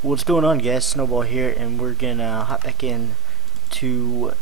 What's going on guys, Snowball here, and we're gonna hop back in to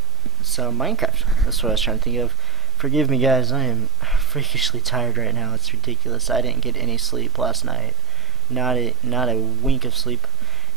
some Minecraft. That's what I was trying to think of. Forgive me guys, I am freakishly tired right now, it's ridiculous. I didn't get any sleep last night. Not a, not a wink of sleep.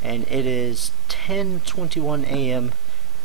And it is 10.21 a.m.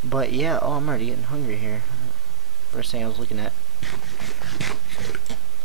But yeah, oh I'm already getting hungry here. First thing I was looking at.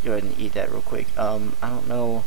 Go ahead and eat that real quick. Um, I don't know.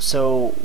So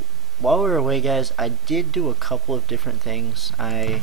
while we were away guys I did do a couple of different things. I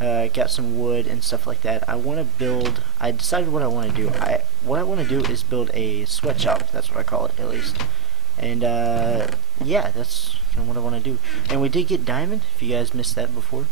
uh, got some wood and stuff like that. I want to build I decided what I want to do. I what I want to do is build a sweatshop that's what I call it at least. And uh, yeah that's kind of what I want to do. And we did get diamond if you guys missed that before.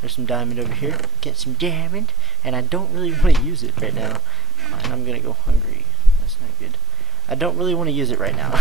There's some diamond over here. Get some diamond and I don't really want to use it right now. And I'm gonna go hungry. That's not good I don't really want to use it right now.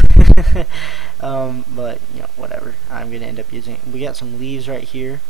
um, but, you know, whatever. I'm going to end up using it. We got some leaves right here.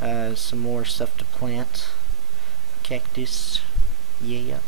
Uh, some more stuff to plant. Cactus. Yeah.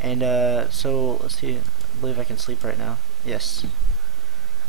And, uh, so, let's see. I believe I can sleep right now. Yes.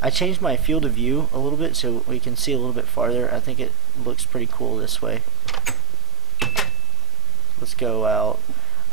I changed my field of view a little bit so we can see a little bit farther. I think it looks pretty cool this way. Let's go out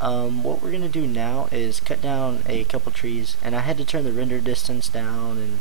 um, what we're gonna do now is cut down a couple trees and I had to turn the render distance down and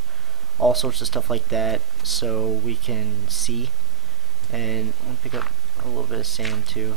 all sorts of stuff like that so we can see and pick up a little bit of sand too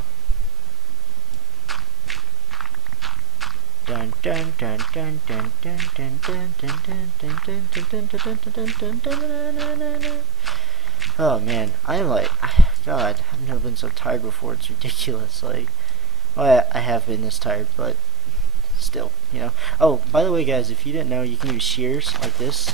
dun dun dun dun dun dun dun dun dun dun dun dun dun Oh man, I'm like, God, I've never been so tired before. It's ridiculous. Like, well, I have been this tired, but still, you know. Oh, by the way, guys, if you didn't know, you can use shears like this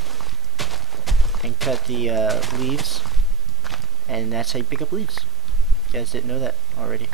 and cut the uh, leaves, and that's how you pick up leaves. You guys didn't know that already.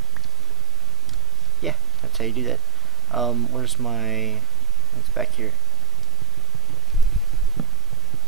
Yeah, that's how you do that. Um, where's my... It's back here.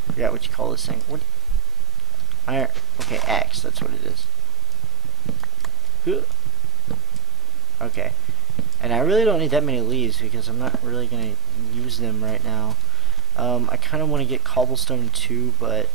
forgot what you call this thing. What? Iron. Okay, axe. That's what it is. Ugh. Okay. And I really don't need that many leaves because I'm not really going to use them right now. Um, I kind of want to get cobblestone too, but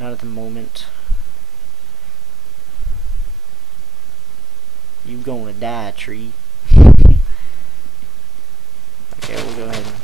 not at the moment. You going to die, tree. okay, we'll go ahead and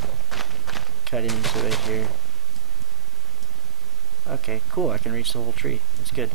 cut into it here. Okay, cool. I can reach the whole tree. That's good.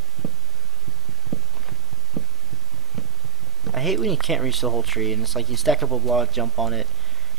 I hate when you can't reach the whole tree and it's like you stack up a block, jump on it,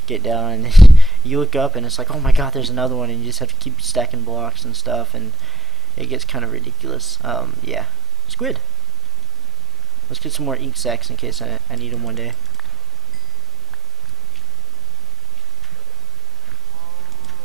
get down, and you look up and it's like, oh my god, there's another one, and you just have to keep stacking blocks and stuff, and it gets kind of ridiculous. Um, yeah. Squid. Let's get some more ink sacs in case I, I need them one day.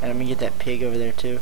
And I'm gonna get that pig over there too.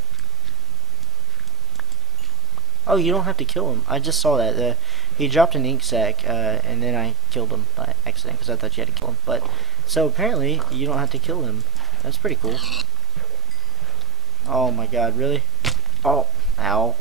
Oh, you don't have to kill him. I just saw that. Uh, he dropped an ink sac, uh, and then I killed him by accident because I thought you had to kill him. But so apparently you don't have to kill him. That's pretty cool. Oh my God! Really? Oh, ow!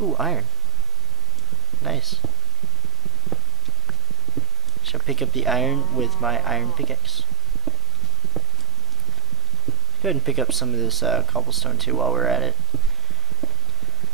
Ooh, iron. Nice. Shall pick up the iron with my iron pickaxe. Go ahead and pick up some of this uh, cobblestone too while we're at it.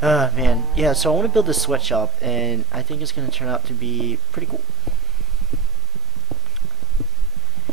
Uh, man, yeah, so I want to build this sweatshop, and I think it's going to turn out to be pretty cool.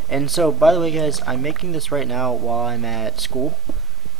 And so, by the way, guys, I'm making this right now while I'm at school,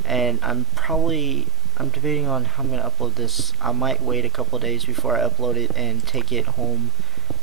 and I'm probably, I'm debating on how I'm going to upload this. I might wait a couple days before I upload it and take it home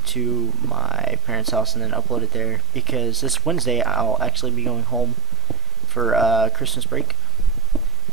to my parents' house and then upload it there, because this Wednesday I'll actually be going home for uh, Christmas break,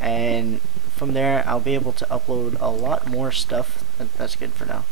and from there I'll be able to upload a lot more stuff. That's good for now.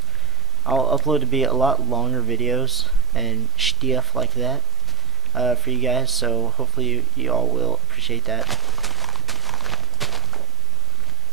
I'll upload to be a lot longer videos and stuff like that uh, for you guys so hopefully you, you all will appreciate that.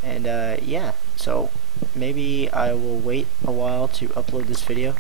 And uh, yeah so maybe I will wait a while to upload this video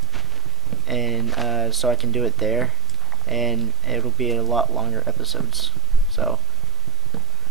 and uh, so I can do it there and it'll be a lot longer episodes. So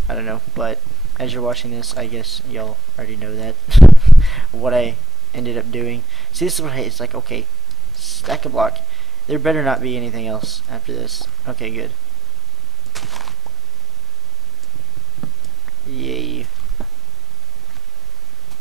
I don't know but as you're watching this, I guess y'all already know that. what I ended up doing. See, this is what I hate. It's like, okay, stack a block. There better not be anything else after this. Okay, good. Yay.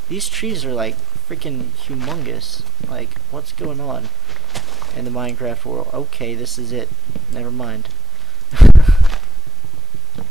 These trees are like freaking humongous. Like, what's going on in the Minecraft world? Okay, this is it. Never mind.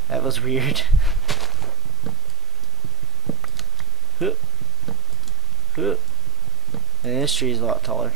that was weird. and this tree is a lot taller.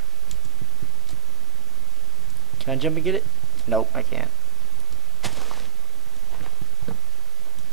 Can I jump and get it? Nope, I can't.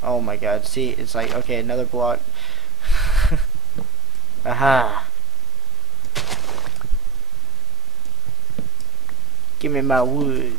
Oh my god, see, it's like, okay, another block. Aha! Give me my wood.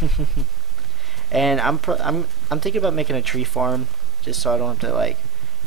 and I'm I'm I'm thinking about making a tree farm just so I don't have to like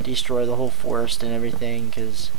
destroy the whole forest and everything because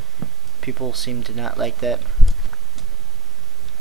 people seem to not like that.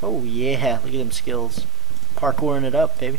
Oh yeah, look at them skills. Parkouring it up, baby.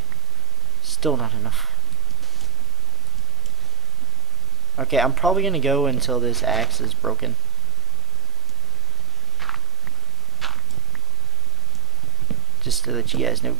Still not enough. Okay, I'm probably gonna go until this axe is broken. Just to let you guys know.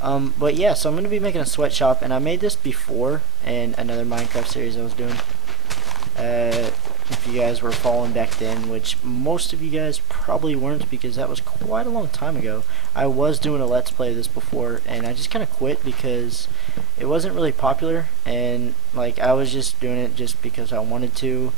Um, but yeah, so I'm gonna be making a sweatshop, and I made this before in another Minecraft series I was doing. Uh, if you guys were following back then, which most of you guys probably weren't because that was quite a long time ago. I was doing a Let's Play of this before, and I just kind of quit because it wasn't really popular and like I was just doing it just because I wanted to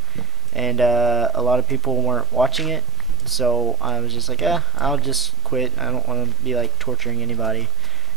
and uh, a lot of people weren't watching it so I was just like eh I'll just quit I don't want to be like torturing anybody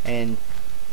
and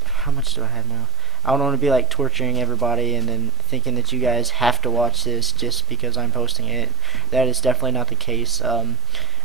how much do I have now I don't want to be like torturing everybody and then thinking that you guys have to watch this just because I'm posting it that is definitely not the case um,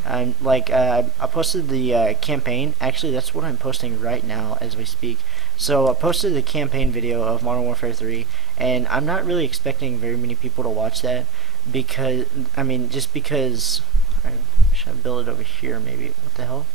I'm like uh, I posted the uh, campaign. Actually, that's what I'm posting right now as we speak. So I posted the campaign video of Modern Warfare 3, and I'm not really expecting very many people to watch that because I mean just because I should I build it over here maybe. What the hell?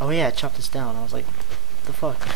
Oh yeah, I chopped this down. I was like, what the fuck?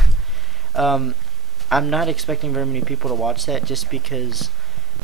um, I'm not expecting very many people to watch that just because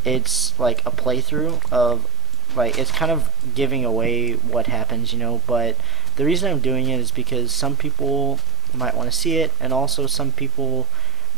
it's like a playthrough of like it's kind of giving away what happens, you know, but the reason I'm doing it is because some people might want to see it and also some people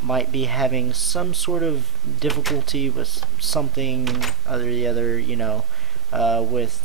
might be having some sort of difficulty with something other the other, you know, uh, with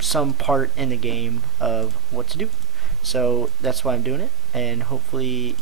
some part in the game of what to do. So that's why I'm doing it, and hopefully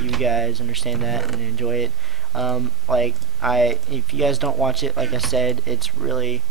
you guys understand that and enjoy it. Um, like I, if you guys don't watch it, like I said, it's really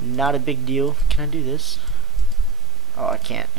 not a big deal. Can I do this? Oh, I can't.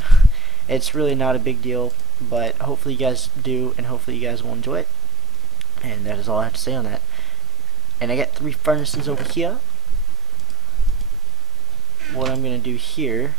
It's really not a big deal, but hopefully you guys do, and hopefully you guys will enjoy it. And that is all I have to say on that. And I got three furnaces over here. What I'm to do here,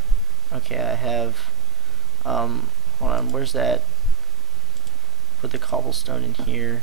okay, I have, um, hold on, where's that? Put the cobblestone in here.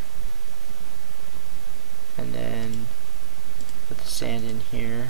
And then put the sand in here.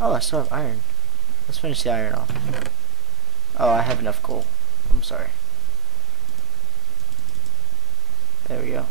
Oh, I still have iron. Let's finish the iron off. Oh, I have enough coal. I'm sorry. There we go.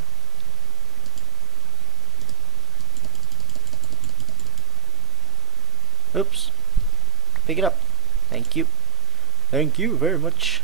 Oops. Pick it up. Thank you. Thank you very much.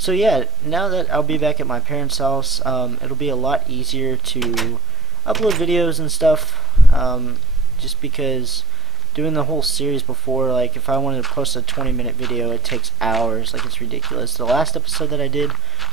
So yeah, now that I'll be back at my parents' house, um, it'll be a lot easier to upload videos and stuff um, just because doing the whole series before like if I wanted to post a 20 minute video it takes hours. Like it's ridiculous. The last episode that I did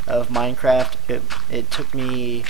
of Minecraft it, it took me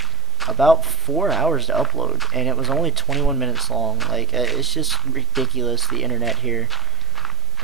about four hours to upload and it was only 21 minutes long. Like uh, it's just ridiculous the internet here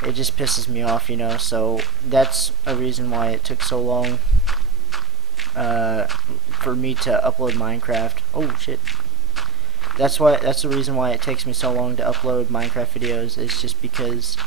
it just pisses me off you know so that's a reason why it took so long uh, for me to upload Minecraft. Oh shit. That's why that's the reason why it takes me so long to upload Minecraft videos is just because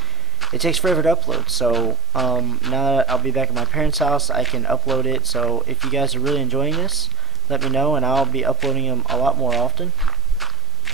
it takes forever to upload. So um, now that I'll be back at my parents house I can upload it. So if you guys are really enjoying this let me know and I'll be uploading them a lot more often.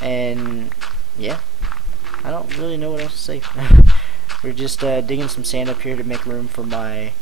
And yeah. I don't really know what else to say we're just uh, digging some sand up here to make room for my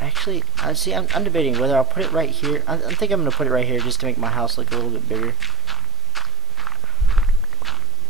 actually I see I'm, I'm debating whether I'll put it right here I, I think I'm gonna put it right here just to make my house look a little bit bigger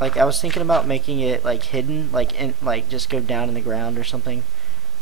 like I was thinking about making it like hidden, like in like just go down in the ground or something.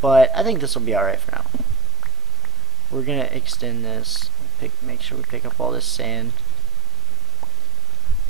But I think this will be alright for now. We're gonna extend this. Pick, make sure we pick up all this sand.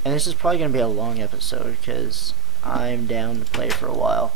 And this is probably going to be a long episode because I'm down to play for a while.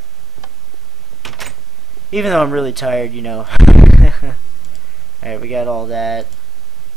Even though I'm really tired, you know. Alright, we got all that.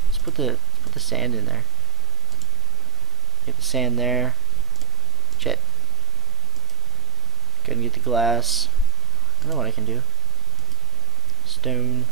Let's put the let's put the sand in there. Get the sand there. Shit. Go and get the glass. I know what I can do. Stone.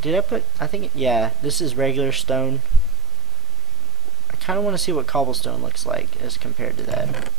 Did I put, I think, yeah, this is regular stone. I kind of want to see what cobblestone looks like as compared to that.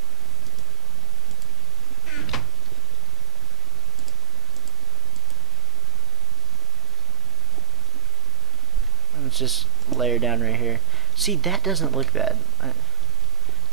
Just layer down right here. See, that doesn't look bad. I,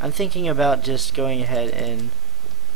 I'm thinking about just going ahead and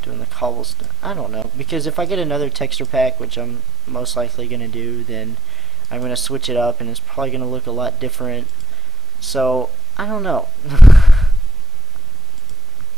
doing the cobblestone. I don't know, because if I get another texture pack, which I'm most likely going to do, then I'm going to switch it up, and it's probably going to look a lot different. So, I don't know.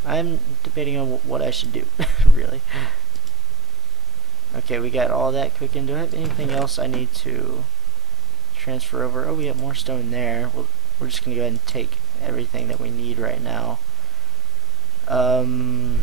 I'm debating on what I should do, really. Okay, we got all that cooking. Do I have anything else I need to transfer over? Oh, we have more stone there. We'll, we're just going to go ahead and take everything that we need right now. Um...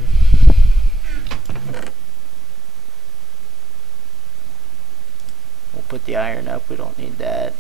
We'll put the iron up. We don't need that.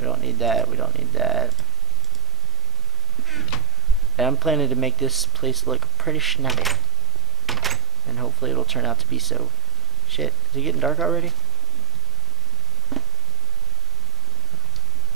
We don't need that. We don't need that. And I'm planning to make this place look pretty snappy. And hopefully it'll turn out to be so. Shit, is it getting dark already?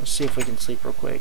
Let's see if we can sleep real quick.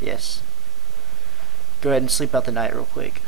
Yes. Go ahead and sleep out the night real quick.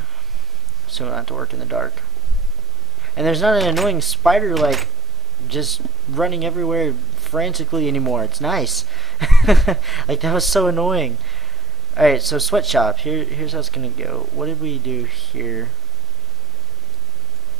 So we don't have to work in the dark. And there's not an annoying spider like just running everywhere frantically anymore. It's nice. like that was so annoying. Alright, so sweatshop. Here here's how it's gonna go. What did we do here?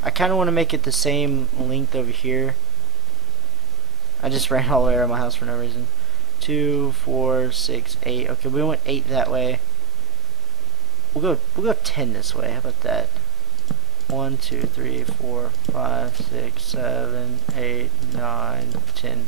I kinda wanna make it the same length over here. I just ran all the way around my house for no reason. Two, four, six, eight. Okay, we went eight that way. We'll go we'll go ten this way. How about that? One, two, three, four, five, six, seven, eight, nine, ten.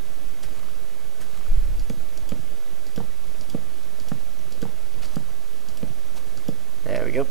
There we go.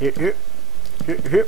Here, here, here, here,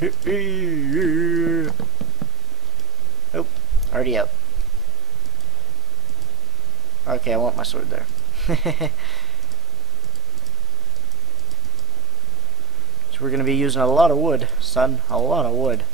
here, here. Already up. Okay, I want my sword there. So we're going to be using a lot of wood, son. A lot of wood.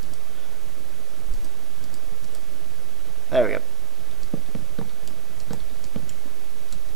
There we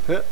go.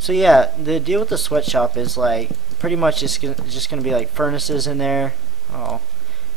So yeah, the deal with the sweatshop is like pretty much just gonna, just gonna be like furnaces in there. Oh,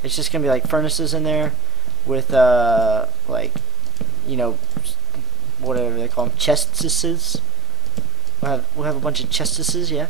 it's just gonna be like furnaces in there with uh like you know whatever they call them chestesses We'll have, we'll have a bunch of chestesses, yeah.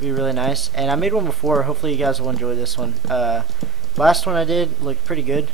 Be really nice. And I made one before. Hopefully you guys will enjoy this one. Uh, last one I did looked pretty good.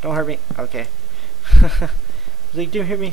Don't hurt me. Okay. like, don't hurt me.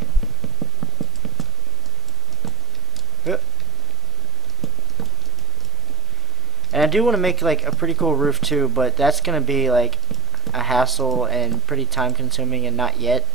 And I do want to make like a pretty cool roof too, but that's going to be like a hassle and pretty time consuming and not yet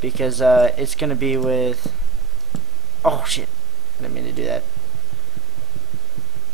because uh, it's going to be with oh shit. I didn't mean to do that.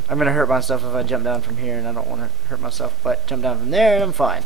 I'm going to hurt myself if I jump down from here and I don't want to hurt myself but jump down from there and I'm fine.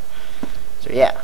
So yeah.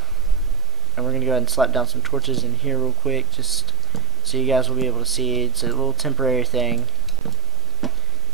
And we're going to go ahead and slap down some torches in here real quick just so you guys will be able to see. It's a little temporary thing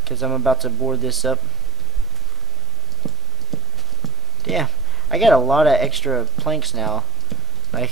because I'm about to board this up yeah I got a lot of extra planks now like,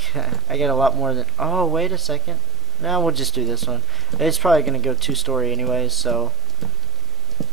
I get a lot more than... Oh, wait a second. Now we'll just do this one. It's probably going to go two-story anyways, so...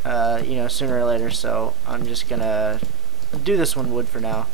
Uh, you know, sooner or later, so I'm just going to do this one wood for now.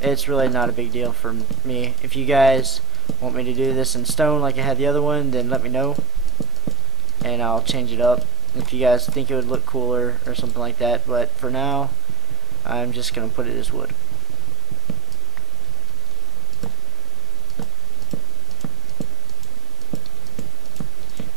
It's really not a big deal for me. If you guys want me to do this in stone like I had the other one, then let me know. And I'll change it up if you guys think it would look cooler or something like that. But for now, I'm just going to put it as wood.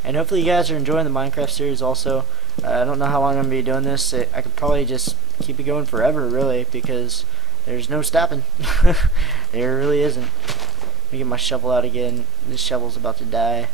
And hopefully you guys are enjoying the Minecraft series also. Uh, I don't know how long I'm going to be doing this. I could probably just keep it going forever, really, because there's no stopping. there really isn't. Let me get my shovel out again. This shovel's about to die.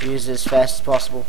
Use it as fast as possible.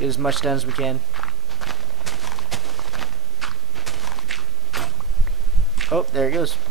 Get as much done as we can. Oh, there it goes.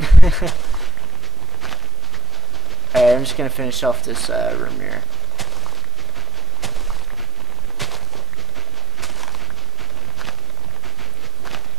Alright, I'm just gonna finish off this uh, room here.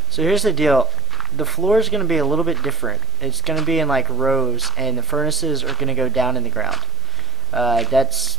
So here's the deal. The floor is going to be a little bit different. It's going to be in like rows, and the furnaces are going to go down in the ground. Uh, that's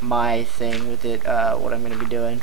my thing with it, uh, what I'm going to be doing.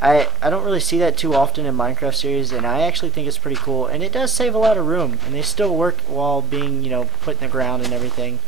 I, I don't really see that too often in Minecraft series, and I actually think it's pretty cool. And it does save a lot of room, and they still work while being, you know, put in the ground and everything.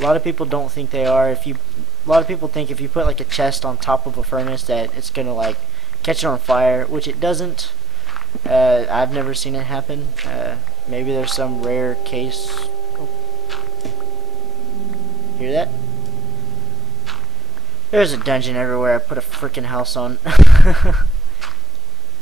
A lot of people don't think they are. If you, a lot of people think if you put like a chest on top of a furnace that it's gonna like catch it on fire, which it doesn't. Uh, I've never seen it happen. Uh, maybe there's some rare case. Oh. Hear that? There's a dungeon everywhere. I put a freaking house on.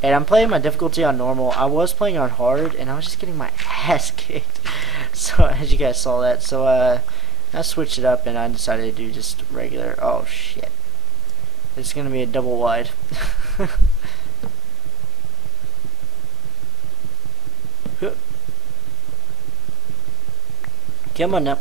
and I'm playing my difficulty on normal. I was playing on hard, and I was just getting my ass kicked. So, as you guys saw that. So, uh, I switched it up, and I decided to do just regular. Oh, shit. It's going to be a double wide. Come on now.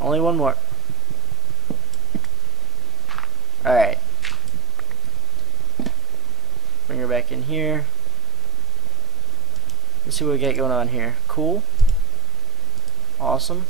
Only one more. Alright. Bring her back in here. Let's see what we got going on here. Cool. Awesome.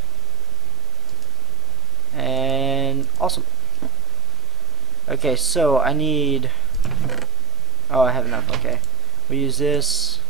And awesome. Okay, so I need... Oh, I have enough. Okay. We use this.